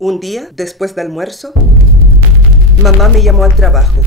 Un día, después de almuerzo, mamá me llamó al trabajo,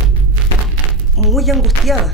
muy angustiada,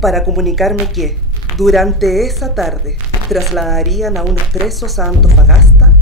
para comunicarme que durante esa tarde trasladarían a unos presos a Antofagasta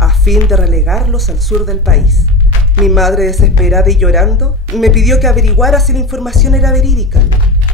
a fin de relegarlos al sur del país. Mi madre, desesperada y llorando, me pidió que averiguara si la información era verídica,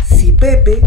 si Pepe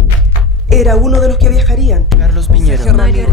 era uno de los que viajarían. Carlos Piñero, Mario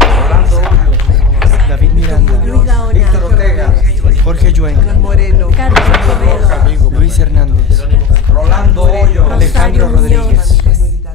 Jorge Yuen, Moreno, Carlos Escobedo, Luis Hernández, Rolando Hoyo, Alejandro. Rodríguez.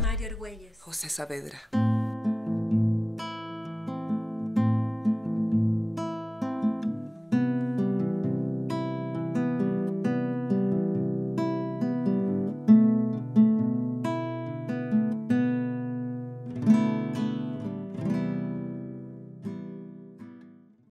Mario Argüelles. José Saavedra.